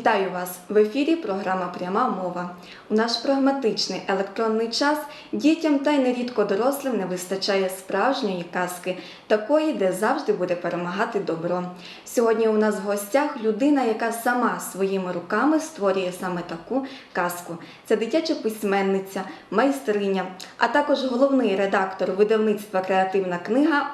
Вітаю вас в ефірі. Програма Пряма мова. У наш прагматичний електронний час дітям та й нерідко дорослим не вистачає справжньої казки, такої, де завжди буде перемагати добро. Сьогодні у нас в гостях людина, яка сама своїми руками створює саме таку казку. Це дитяча письменниця, майстриня, а також головний редактор видавництва Креативна книга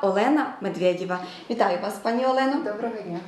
Олена Медведєва. Вітаю вас, пані Олено. Доброго дня.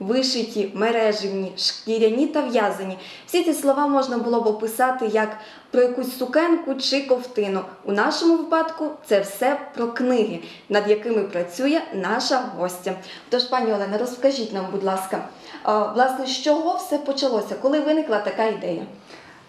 Вишиті, мереживні, шкіряні та в'язані. Всі ці слова можна було б описати як про якусь сукенку чи ковтину. У нашому випадку це все про книги, над якими працює наша гостя. Тож, пані Олена, розкажіть нам, будь ласка, власне, з чого все почалося, коли виникла така ідея?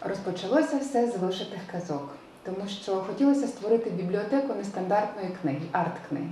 Розпочалося все з вишитих казок, тому що хотілося створити бібліотеку нестандартної книги, арт-книги.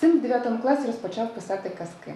Син в 9 класі розпочав писати казки.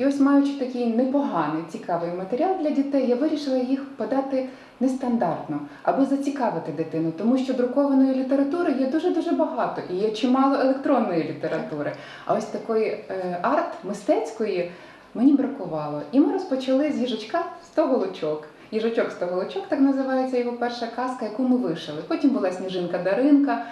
І ось, маючи такий непоганий, цікавий матеріал для дітей, я вирішила їх подати нестандартно, аби зацікавити дитину, тому що друкованої літератури є дуже-дуже багато, і є чимало електронної літератури. А ось такої е, арт, мистецької мені бракувало. І ми розпочали з їжачка 100 голочок. Їжачок 100 голочок, так називається його перша казка, яку ми вишили. Потім була сніжинка Даринка,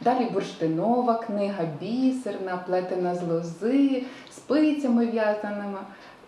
далі бурштинова книга, бісерна, плетена з лози, спицями в'язаними.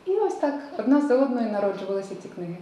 І ось так одна за одною народжувалися ці книги.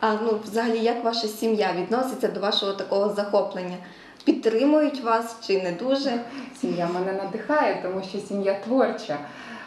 А ну, взагалі, як ваша сім'я відноситься до вашого такого захоплення? Підтримують вас чи не дуже? Сім'я мене надихає, тому що сім'я творча.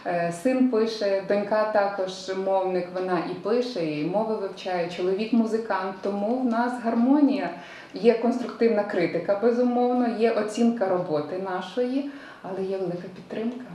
Е, Син пише, донька також мовник, вона і пише, і мови вивчає, чоловік музикант. Тому в нас гармонія. Є конструктивна критика, безумовно, є оцінка роботи нашої, але є велика підтримка.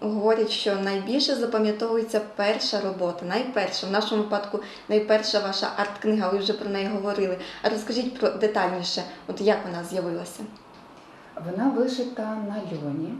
Говорять, що найбільше запам'ятовується перша робота, найперша. В нашому випадку найперша ваша арт-книга, ви вже про неї говорили. А розкажіть про детальніше, от як вона з'явилася? Вона вишита на льоні,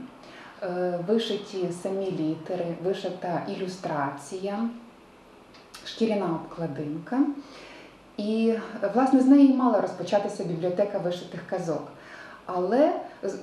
вишиті самі літери, вишита ілюстрація, шкіряна обкладинка. І, е, власне, з неї мала розпочатися бібліотека вишитих казок. Але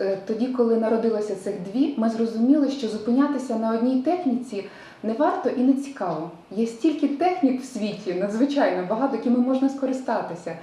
е, тоді, коли народилося цих дві, ми зрозуміли, що зупинятися на одній техніці не варто і не цікаво. Є стільки технік в світі, надзвичайно багато, якими можна скористатися.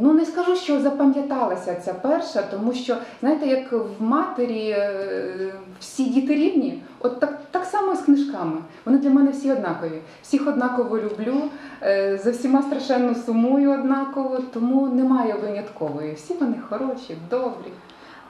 Ну, не скажу, що запам'яталася ця перша, тому що, знаєте, як в матері е, всі діти рівні, от так, так само з книжками. Вони для мене всі однакові. Всіх однаково люблю, е, за всіма страшенно сумую однаково, тому немає виняткової. Всі вони хороші, добрі.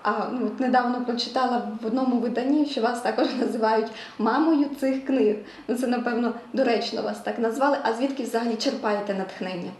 А ну, недавно прочитала в одному виданні, що вас також називають мамою цих книг. Ну це напевно доречно вас так назвали. А звідки взагалі черпаєте натхнення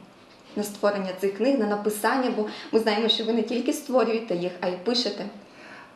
на створення цих книг, на написання? Бо ми знаємо, що ви не тільки створюєте їх, а й пишете.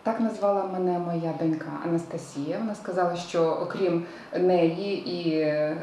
Так назвала мене моя донька Анастасія. Вона сказала, що окрім неї і е,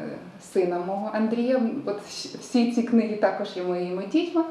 сина мого Андрія, от всі ці книги також є моїми дітьми.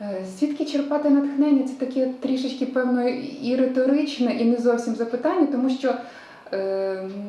Е, Звідки черпати натхнення? Це таке трішечки певно і риторичне, і не зовсім запитання, тому що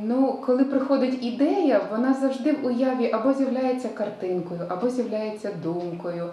ну, коли приходить ідея, вона завжди в уяві або з'являється картинкою, або з'являється думкою,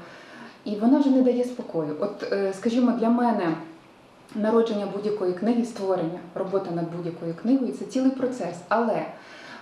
і вона вже не дає спокою. От, е, скажімо, для мене народження будь-якої книги, створення, робота над будь-якою книгою це цілий процес. Але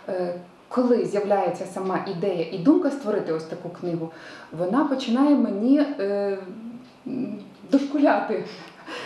е, коли з'являється сама ідея і думка створити ось таку книгу, вона починає мені е, дошкуляти.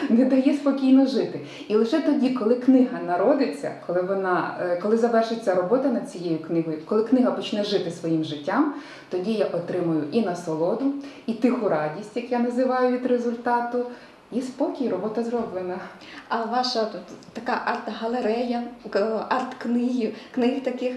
Не дає спокійно жити. І лише тоді, коли книга народиться, коли вона, е, коли завершиться робота над цією книгою, коли книга почне жити своїм життям, тоді я отримую і насолоду, і тиху радість, як я називаю від результату, і спокій, робота зроблена. А ваша тут така арт-галерея, арт-книги, книг таких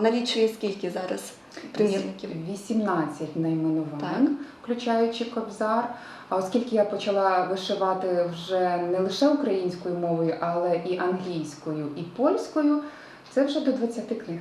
налічує скільки зараз примірників? 18 найменувань, Так. включаючи кобзар. А оскільки я почала вишивати вже не лише українською мовою, але і англійською, і польською, це вже до 20 книг.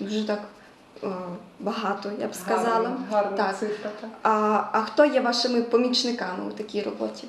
Дуже так е, багато, я б сказала. Гарна, гарна Так. цифра. Так. А, а хто є вашими помічниками у такій роботі?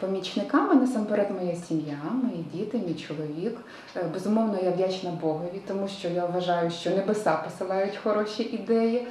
Помічниками насамперед моя сім'я, мої діти, мій чоловік. Е, Безумовно, я вдячна Богові, тому що я вважаю, що небеса посилають хороші ідеї.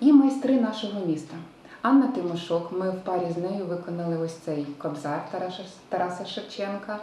І майстри нашого міста. Анна Тимошок, ми в парі з нею виконали ось цей кобзар Тараса, Тараса Шевченка.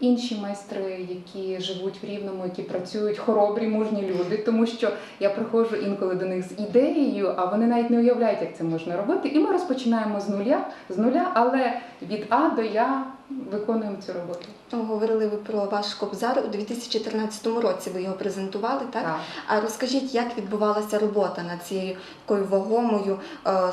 Інші майстри, які живуть в рівному, які працюють, хоробрі, мужні люди, тому що я приходжу інколи до них з ідеєю, а вони навіть не уявляють, як це можна робити. І ми розпочинаємо з нуля, з нуля, але від А до Я виконуємо цю роботу. Говорили ви про ваш кобзар у 2014 році. Ви його презентували, так? Так. А розкажіть, як відбувалася робота над цією такою вагомою е,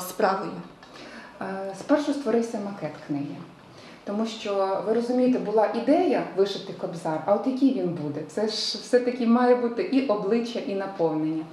справою? Е, Спершу створився макет книги. Тому що ви розумієте, була ідея вишити кобзар, а от який він буде? Це ж все-таки має бути і обличчя, і наповнення.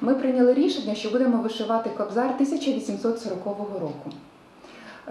Ми прийняли рішення, що будемо вишивати кобзар 1840 року.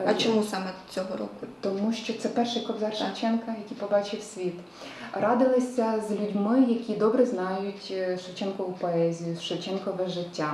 А чому саме цього року? Тому що це перший кобзар. Шевченка, який побачив світ. Радилися з людьми, які добре знають е, Шевченкову поезію, Шевченкове життя.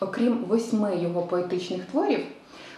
Окрім восьми його поетичних творів,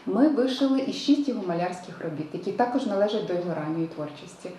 ми вишили і шість його малярських робіт, які також належать до його ранньої творчості.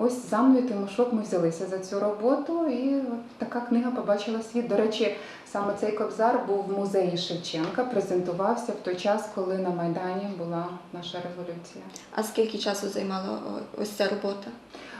Ось за мною Тимошок ми взялися за цю роботу, і от така книга побачила світ. До речі, саме цей кобзар був в музеї Шевченка, презентувався в той час, коли на Майдані була наша революція. А скільки часу займала ось ця робота?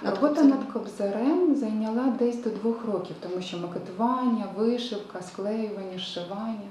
над Робота кобзарем? над кобзарем зайняла десь до двох років, тому що макетування, вишивка, склеювання, зшивання.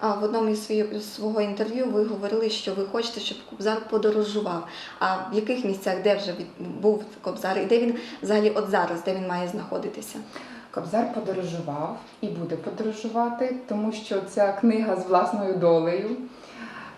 В одному із свого інтерв'ю ви говорили, що ви хочете, щоб кобзар подорожував. А в яких місцях, де вже був кобзар, і де він взагалі от зараз, де він має знаходитися? Кобзар подорожував і буде подорожувати, тому що ця книга з власною долею,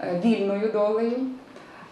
е, вільною долею,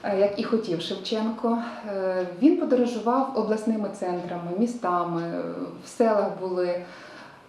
е, як і хотів Шевченко. Е, Він подорожував обласними центрами, містами, в селах були.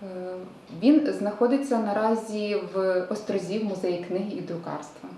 Е, Він знаходиться наразі в Острозі в музеї книги і друкарства.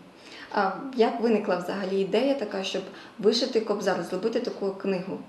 А як виникла взагалі ідея така, щоб вишити кобзар, зробити таку книгу?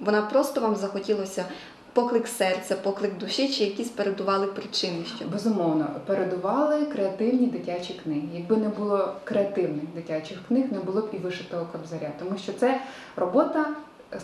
Вона просто вам захотілося поклик серця, поклик душі, чи якісь передували причини? Щоб... Безумовно, передували креативні дитячі книги. Якби не було креативних дитячих книг, не було б і вишитого кобзаря, тому що це робота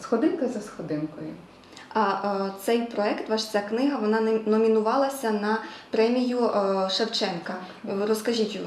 сходинка за сходинкою. А е, цей проект, ваш ця книга, вона номінувалася на премію е, Шевченка. Розкажіть,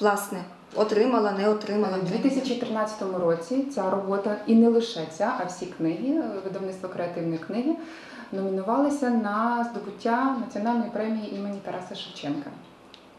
власне, отримала, не отримала. У 2013 році ця робота, і не лише ця, а всі книги, е, видавництво креативної книги, номінувалися на здобуття національної премії імені Тараса Шевченка.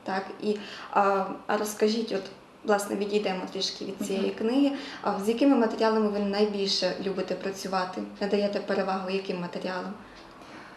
Так, і а, а розкажіть, от власне відійдемо трішки від цієї книги. А з якими матеріалами ви найбільше любите працювати? Надаєте перевагу яким матеріалам?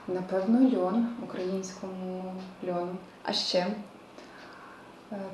Напевно, льон українському льону. А ще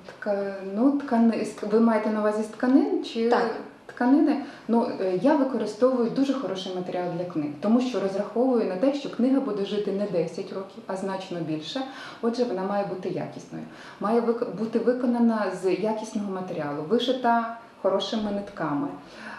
Тка, ну, ткани, ви маєте на увазі з тканин чи Так. Тканини? Ну, е, я використовую дуже хороший матеріал для книг, тому що розраховую на те, що книга буде жити не 10 років, а значно більше. Отже, вона має бути якісною. Має бути виконана з якісного матеріалу, вишита хорошими нитками.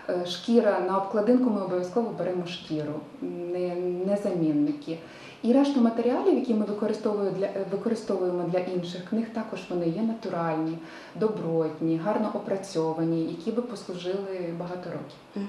Е, Шкіра на обкладинку ми обов'язково беремо шкіру, не, не замінники. І решту матеріалів, які ми використовуємо для, е, використовуємо для інших книг, також вони є натуральні, добротні, гарно опрацьовані, які би послужили багато років.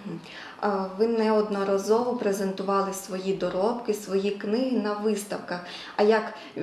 Ви неодноразово презентували свої доробки, свої книги на виставках. А як е,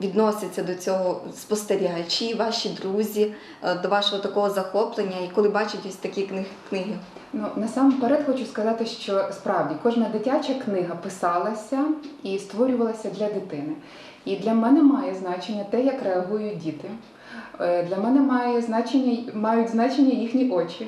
відносяться до цього спостерігачі, ваші друзі, е, до вашого такого захоплення, і коли бачать ось такі книги? Ну насамперед хочу сказати, що справді кожна дитяча книга писалася і створювалася для дитини. І для мене має значення те, як реагують діти. Е, Для мене має значення, мають значення їхні очі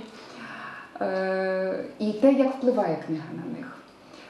Е, і те, як впливає книга на них.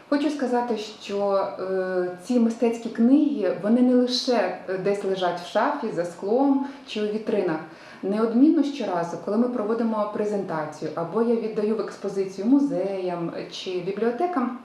Хочу сказати, що е, ці мистецькі книги вони не лише десь лежать в шафі за склом чи у вітринах. Неодмінно щоразу, коли ми проводимо презентацію або я віддаю в експозицію музеям чи бібліотекам,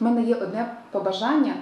в мене є одне побажання,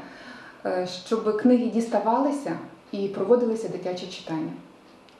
е, щоб книги діставалися і проводилися дитячі читання.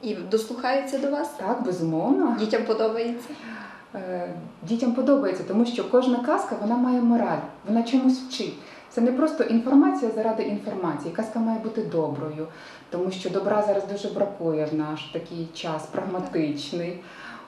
І дослухаються до вас? Так, безумовно. Дітям подобається? Е, Дітям подобається, тому що кожна казка вона має мораль, вона чомусь вчить. Це не просто інформація заради інформації. Казка має бути доброю, тому що добра зараз дуже бракує в наш такий час, прагматичний.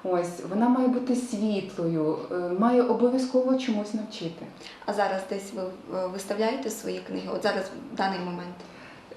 Ось вона має бути світлою, е, має обов'язково чомусь навчити. А зараз десь ви е, виставляєте свої книги? От зараз в даний момент.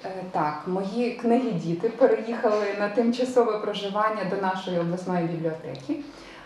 Е, Так, мої книги діти переїхали на тимчасове проживання до нашої обласної бібліотеки.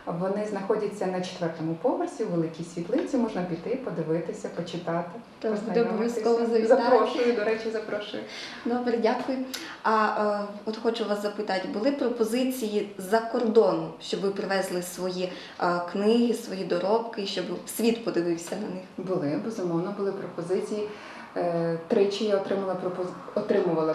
Вони знаходяться на четвертому поверсі у великій світлиці. Можна піти, подивитися, почитати. То буде познайомитися. обов'язково завітати. Запрошую, до речі, запрошую. Добре, дякую. А е, от хочу вас запитати, були пропозиції з-за кордону, щоб ви привезли свої е, книги, свої доробки, щоб світ подивився на них? Були, безумовно, були пропозиції. Е, Тричі я отримала пропоз... отримувала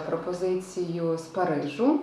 пропозицію з Парижу,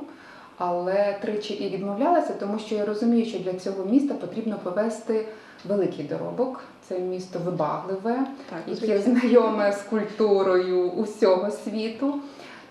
але тричі і відмовлялася, тому що я розумію, що для цього міста потрібно повести великий доробок. Це місто вибагливе, Так, яке знайоме з культурою усього світу.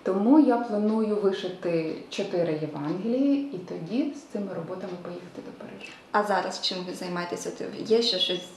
Тому я планую вишити чотири Євангелії і тоді з цими роботами поїхати до Парижа. А зараз чим ви займаєтеся? Є ще щось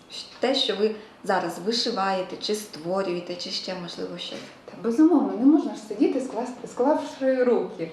те, що ви зараз вишиваєте, чи створюєте, чи ще можливо щось? Та, безумовно, не можна ж сидіти, склавши руки.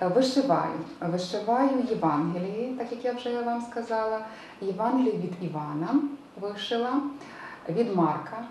Вишиваю. Вишиваю Євангелії, так як я вже вам сказала. Євангелії від Івана вишила, від Марка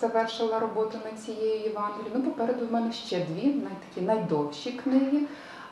завершила роботу над цією Євангелією. Ну, попереду в мене ще дві, такі найдовші книги.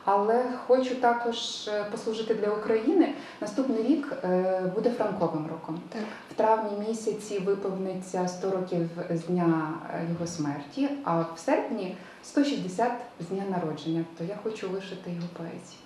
Але хочу також е, послужити для України. Наступний рік е, буде Франковим роком. Так. В травні місяці виповниться 100 років з дня е, його смерті, а в серпні 160 з дня народження. То я хочу вишити його поезію.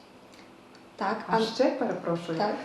Так, А ще перепрошую, так.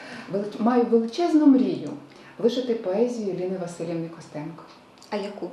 маю величезну мрію вишити поезію Ліни Васильівни Костенко. а яку?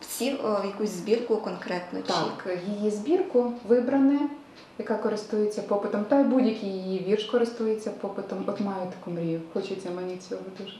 Всі о, якусь збірку конкретно чи Так, її збірку вибране, яка користується попитом, та й будь-який її вірш користується попитом. От маю таку мрію. Хочеться мені цього дуже.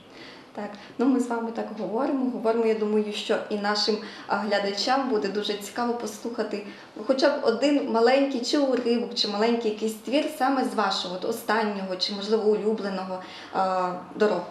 Так, ну ми з вами так говоримо. Говоримо, я думаю, що і нашим глядачам буде дуже цікаво послухати хоча б один маленький чи уривок, чи маленький якийсь твір саме з вашого от останнього, чи можливо улюбленого а, доробку.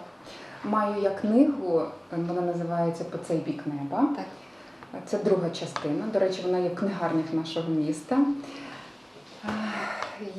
Маю я книгу, вона називається По цей бік неба. Так. Це друга частина. До речі, вона є в книгарнях нашого міста.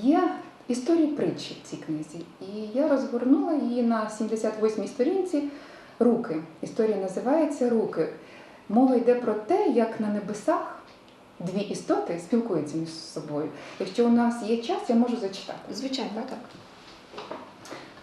Є історії притчі в цій книзі. І я розгорнула її на 78-й сторінці Руки. Історія називається Руки. Мова йде про те, як на небесах дві істоти спілкуються між собою. Якщо у нас є час, я можу зачитати. Звичайно, так.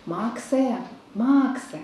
Максе, Максе.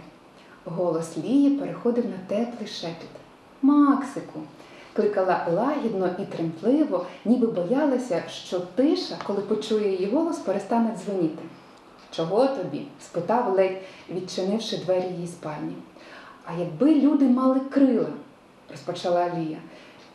Голос Лії переходив на теплий шепіт. Максику. Кликала лагідно і тремтливо, ніби боялася, що тиша, коли почує її голос, перестане дзвоніти. Чого тобі? спитав ледь, відчинивши двері її спальні. А якби люди мали крила, розпочала Лія,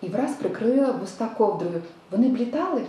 і враз прикрила вуста ковдрою. Вони б літали?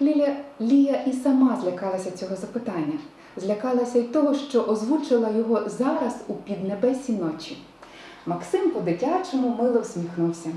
Ліля, Лія і сама злякалася цього запитання. Злякалася й того, що озвучила його зараз у піднебесі ночі. Максим по-дитячому мило всміхнувся.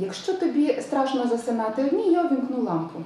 Якщо тобі страшно засинати одній, я увімкну лампу.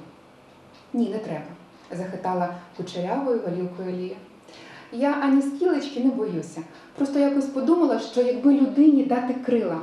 Ні, не треба, захитала кучерявою голівкою Лія. Я ані скілечки не боюся. Просто якось подумала, що якби людині дати крила.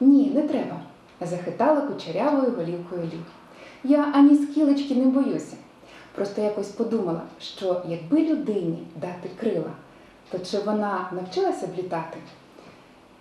Ні, не треба, захитала кучерявою голівкою Лія. Я ані скілечки не боюся. Просто якось подумала, що якби людині дати крила, то чи вона навчилася б літати?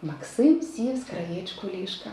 Максим сів з краєчку ліжка.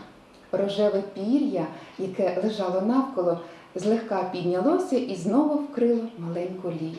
Рожеве пір'я, яке лежало навколо, злегка піднялося і знову вкрило маленьку лію.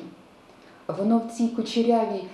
Воно в цій кучерявій,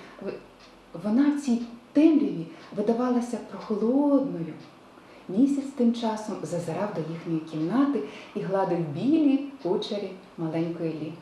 вона в цій темряві видавалася прохолодною. Місяць тим часом зазирав до їхньої кімнати і гладив білі кучері маленької лі.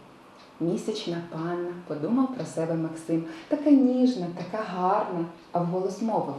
Місячна панна, подумав про себе Максим, така ніжна, така гарна, а вголос мовив.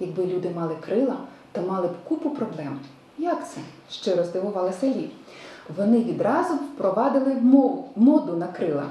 Якби люди мали крила, то мали б купу проблем. Як це? щиро здивувалася Лі. Вони відразу впровадили моду на крила,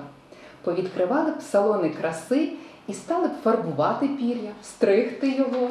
повідкривали б салони краси і стали б фарбувати пір'я, стригти його,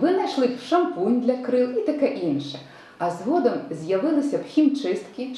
винайшли б шампунь для крил і таке інше. А згодом з'явилися б хімчистки,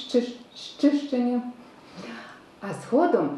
щищення. А згодом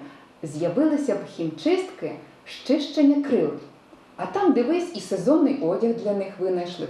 з'явилися б хімчистки, щищення крил. А там дивись і сезонний одяг для них винайшли б.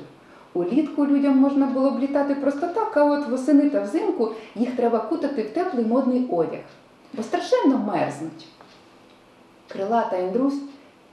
Улітку людям можна було б літати просто так, а от восени та взимку їх треба кутати в теплий модний одяг, бо страшенно мерзнуть. Крилата, індрус...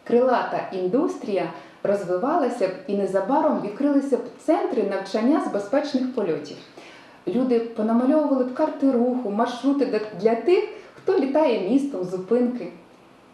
Крилата індустрія розвивалася б і незабаром відкрилися б центри навчання з безпечних польотів. Люди понамальовували б карти руху, маршрути для тих, хто літає містом, зупинки.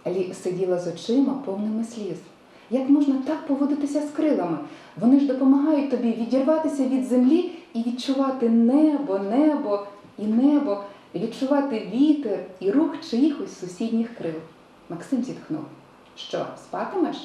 Лі сиділа з очима повними сліз. Як можна так поводитися з крилами? Вони ж допомагають тобі відірватися від землі і відчувати небо, небо і небо, відчувати вітер і рух чиїхось сусідніх крил. Максим зітхнув. Що, спатимеш?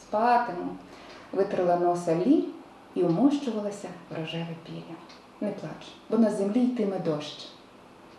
Спатиму. Витерла носа Лі і умощувалася в рожеве пір'я. Не плач, бо на землі йтиме дощ.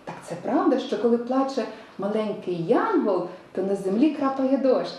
Так це правда, що коли плаче маленький янгол, то на землі крапає дощ.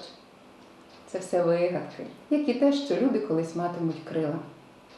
Це все вигадки, як і те, що люди колись матимуть крила.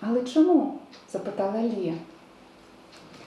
Але чому? запитала Лія.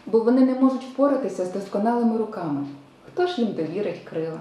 Бо вони не можуть впоратися з досконалими руками. Хто ж їм довірить крила?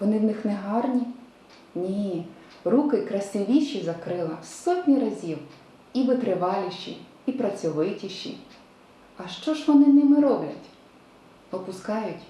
Вони в них не гарні? Ні, руки красивіші за крила сотні разів, і витриваліші, і працьовитіші. А що ж вони ними роблять? Опускають,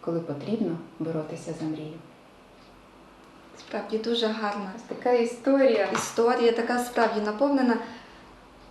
коли потрібно боротися за мрію. Справді дуже гарна така історія. історія, така справді наповнена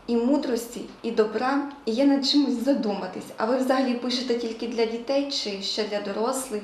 і мудрості, і добра, і є над чимось задуматись. А ви взагалі пишете тільки для дітей чи ще для дорослих?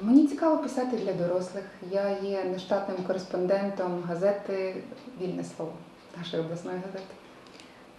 Мені цікаво писати для дорослих. Я є нештатним кореспондентом газети Вільне слово нашої обласної газети.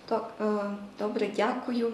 Так, е, добре, дякую.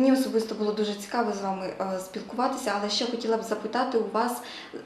Мені особисто було дуже цікаво з вами е, спілкуватися, але ще хотіла б запитати у вас.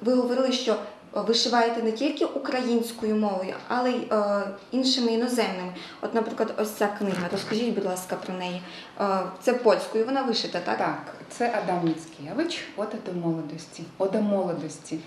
Ви говорили, що вишиваєте не тільки українською мовою, але й е, іншими іноземними. От, наприклад, ось ця книга. Розкажіть, будь ласка, про неї. Е, це польською, вона вишита, так? Так, це Адам Міцкевич, Ода до молодості. Ода молодості.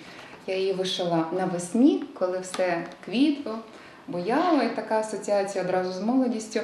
Я її вишила навесні, коли все квітло, буяло, і така асоціація одразу з молодістю.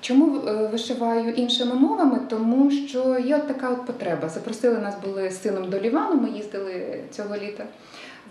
Чому е, вишиваю іншими мовами? Тому що є от така от потреба. Запросили нас були з сином до Лівану, ми їздили цього літа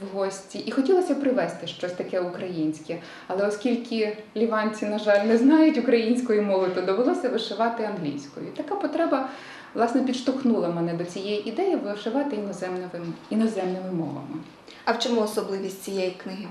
в гості, і хотілося привезти щось таке українське. Але оскільки ліванці, на жаль, не знають української мови, то довелося вишивати англійською. Така потреба власне підштовхнула мене до цієї ідеї вишивати іноземними, іноземними мовами. А в чому особливість цієї книги?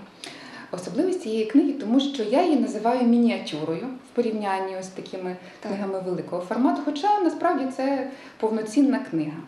Особливість цієї книги, тому що я її називаю мініатюрою в порівнянні з такими Так. книгами великого формату, хоча насправді це повноцінна книга.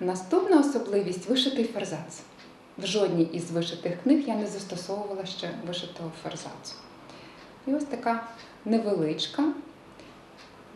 Наступна особливість вишитий ферзац. В жодній із вишитих книг я не застосовувала ще вишитого ферзацу. І ось така невеличка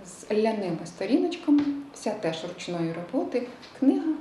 з ляними сторіночками, вся теж ручної роботи. Книга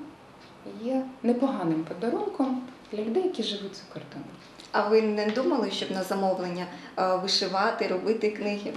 є непоганим подарунком для людей, які живуть за кордоном. А ви не думали, щоб на замовлення е, вишивати, робити книги?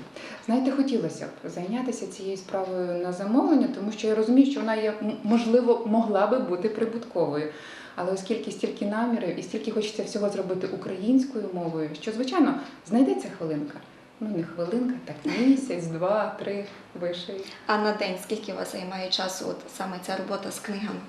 Знаєте, хотілося б зайнятися цією справою на замовлення, тому що я розумію, що вона є можливо могла би бути прибутковою. Але оскільки стільки намірів і стільки хочеться всього зробити українською мовою, що звичайно знайдеться хвилинка. Ну не хвилинка, так місяць, два, три вишию. А на день скільки у вас займає часу от саме ця робота з книгами?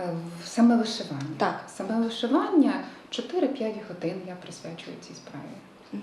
Е, Саме вишивання. Так. Саме вишивання 4-5 годин я присвячую цій справі.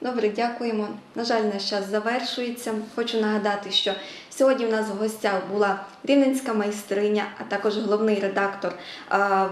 Добре, дякуємо. На жаль, наш час завершується. Хочу нагадати, що сьогодні в нас в гостях була рівненська майстриня, а також головний редактор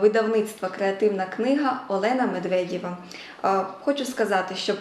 видавництва Креативна книга Олена Медведєва. Хочу сказати, що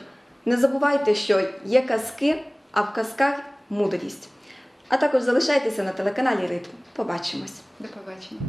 не забувайте, що є казки, а в казках мудрість. А також залишайтеся на телеканалі Ритм. Побачимось. До побачення.